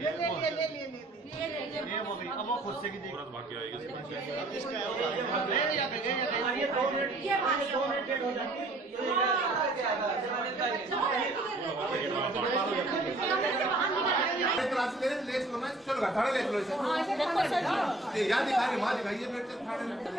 ले ले ले ले ले ये अब वो खुद से की जी इसका या ये 2 मिनट ये 2 मिनट है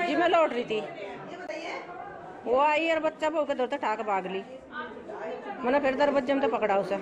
जी मैं लौट रही थी। वो आई और बच्चा भोके दो तो ठाक भाग ली। मैंने फिर दरवाजे में तो पकड़ा उसे।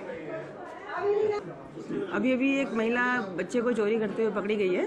अभी अभी एक महिला बच्चे को चोरी करते हुए पकड़ी गई है।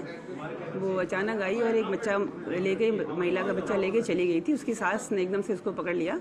वो अचानक आई और एक बच्चा ले गई महिला का बच्चा लेके चली गई थी। उसकी सास ने एकदम से उसको पकड़ लिया।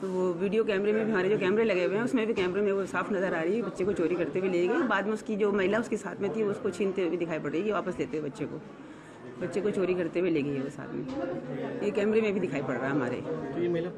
तो वो वीडियो कैमरे में भी, हमारे जो कैमरे लगे हुए हैं, उसमें भी कैमरे में वो साफ़ नज़र आ रही है। बच्चे को चोरी करते हुए ले गई। बाद में उसकी जो महिला उसके साथ में थी, वो उसको छीनते हुए दिखाई पड़ रही है वापस लेते हुए बच्चे को। बच्चे को चोरी करते हुए ले गई है वो साथ में। ये कैमरे में भी दिखाई पड़ रहा है हमारे। तो ये महिला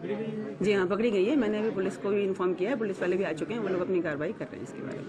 जी हाँ पकड़ी गई है। मैंने अभी पुलिस को भी इन्फॉर्म किया है। पुलिस वाले भी आ चुके हैं। वो लोग अपनी कार्रवाई कर रहे हैं इसके बारे में।